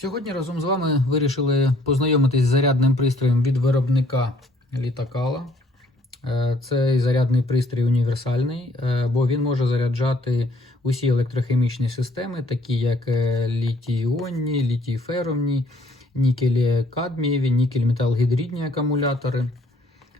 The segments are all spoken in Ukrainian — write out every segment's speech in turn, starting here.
Сьогодні разом з вами вирішили познайомитись з зарядним пристроєм від виробника Літакала. Е, Цей зарядний пристрій універсальний, е, бо він може заряджати усі електрохімічні системи, такі як е, літій-іонні, літій-феромні, нікель-кадмієві, нікель-металгідридні акумулятори.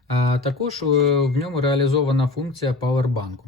А також в ньому реалізована функція павербанку.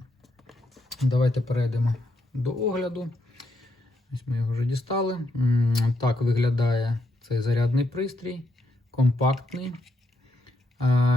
Давайте перейдемо до огляду. Ось ми його вже дістали. Так виглядає цей зарядний пристрій, компактний.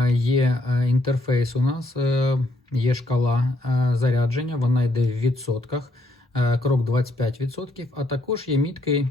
Є е, інтерфейс у нас, е, є шкала е, зарядження, вона йде в відсотках, крок 25%, а також є мітки,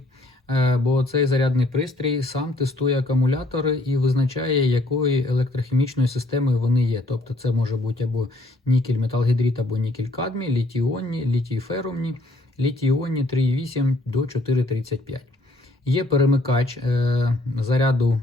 бо цей зарядний пристрій сам тестує акумулятори і визначає, якої електрохімічної системи вони є. Тобто це може бути або нікель металгідрид, або нікель кадмій, літій-іонні, літій-ферумні, літій-іонні 3,8 до 4,35. Є перемикач е, заряду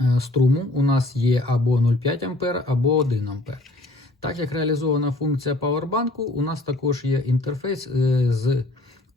е, струму. У нас є або 0,5 А, або 1 А. Так як реалізована функція павербанку, у нас також є інтерфейс е, з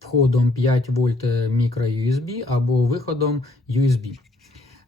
входом 5 вольт мікро USB або виходом USB.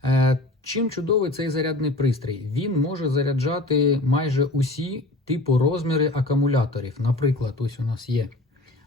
Е, Чим чудовий цей зарядний пристрій? Він може заряджати майже усі типу розміри акумуляторів. Наприклад, ось у нас є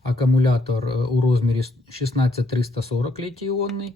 акумулятор е, у розмірі 16340 літій-іонний.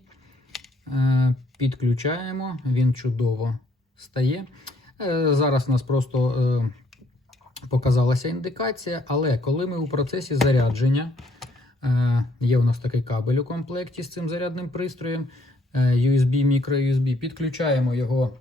Е, Підключаємо, він чудово стає. Е, Зараз у нас просто показалася індикація, але коли ми у процесі зарядження, є у нас такий кабель у комплекті з цим зарядним пристроєм, USB, мікро-USB, підключаємо його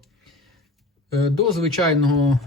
до звичайного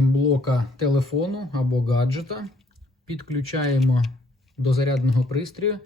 блока телефону або гаджета. Підключаємо до зарядного пристрою.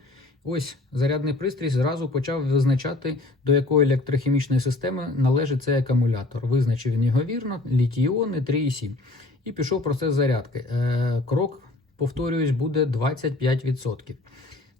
Ось зарядний пристрій зразу почав визначати, до якої електрохімічної системи належить цей акумулятор. Визначив він його вірно, літій-іони 3,7. І пішов процес зарядки. Е, крок, повторююсь, буде 25%.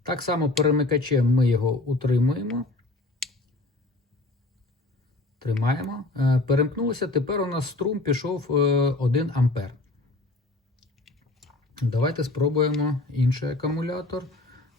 Так само перемикачем ми його утримуємо. Тримаємо. Е, перемкнулося. Тепер у нас струм пішов е, 1 ампер. Давайте спробуємо інший акумулятор.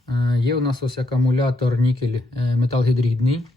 Е, Є у нас ось акумулятор нікель е, металгідридний.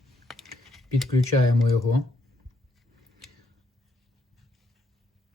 Підключаємо його.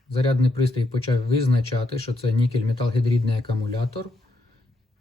Зарядний пристрій почав визначати, що це нікель металгідридний акумулятор.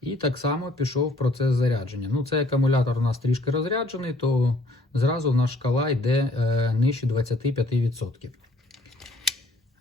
І так само пішов процес зарядження. Ну, цей акумулятор у нас трішки розряджений, то зразу в нас шкала йде е, нижче 25%.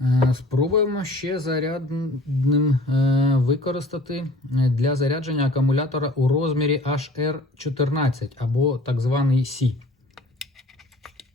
Е, Спробуємо ще зарядним е, використати для зарядження акумулятора у розмірі HR14 або так званий C.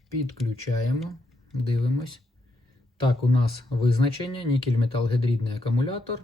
Підключаємо, дивимось. Так, у нас визначення нікель металгідридний акумулятор.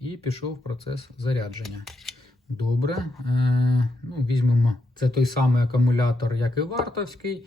І пішов процес зарядження. Добре. Е, ну, Візьмемо це той самий акумулятор, як і вартовський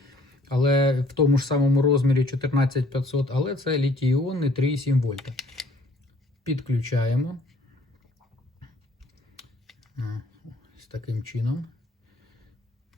але в тому ж самому розмірі 14500, але це літій-іонний 3,7 вольта. Підключаємо. Ось таким чином.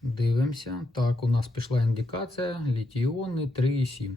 Дивимося. Так, у нас пішла індикація літій-іонний 3,7.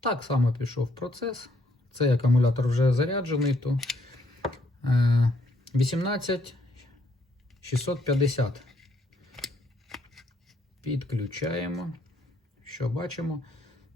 Так само пішов процес. Цей акумулятор вже заряджений, то 18650. Підключаємо. Що бачимо?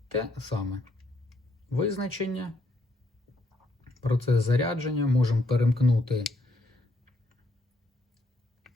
Те саме. Визначення. Процес зарядження. Можемо перемкнути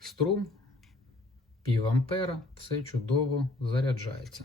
струм. Пів ампера. Все чудово заряджається.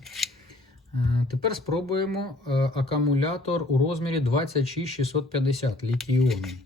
Е, Тепер спробуємо е, акумулятор у розмірі 26650 літій-іонний.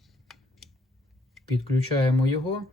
Підключаємо його.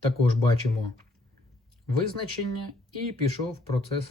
Також бачимо визначення і пішов процес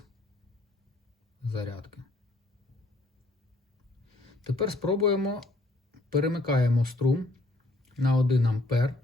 зарядки. Тепер спробуємо перемикаємо струм на 1 ампер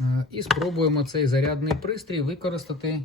е, і спробуємо цей зарядний пристрій використати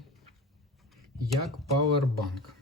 як павербанк.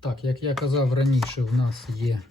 Так, як я казав раніше, в нас є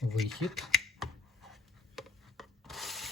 вихід.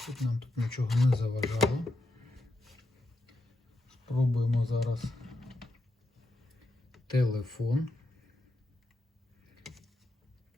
Щоб нам тут нічого не заважало. Спробуємо зараз телефон.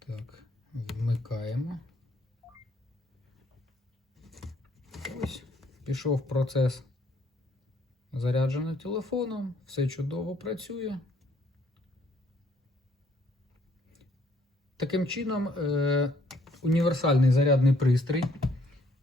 Так, вмикаємо. Ось Пішов процес зарядження телефоном. Все чудово працює. Таким чином, е, універсальний зарядний пристрій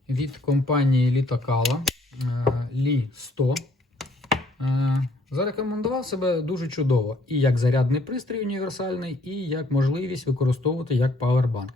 від компанії Літакала Лі 100 е, зарекомендував себе дуже чудово. І як зарядний пристрій універсальний, і як можливість використовувати як павербанк.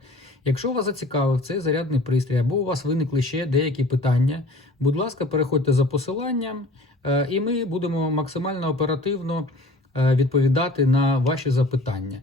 Якщо вас зацікавив цей зарядний пристрій, або у вас виникли ще деякі питання, будь ласка, переходьте за посиланням, е, і ми будемо максимально оперативно е, відповідати на ваші запитання.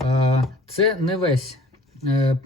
Е, Це не весь, е,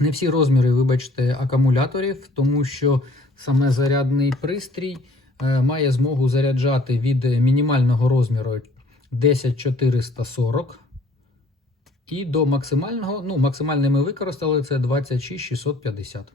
не всі розміри, вибачте, акумуляторів, тому що саме зарядний пристрій е, має змогу заряджати від мінімального розміру 10440 і до максимального, ну, максимальний ми використали це 26650.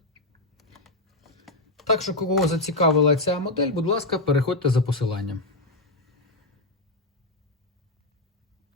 Так що, кого зацікавила ця модель, будь ласка, переходьте за посиланням.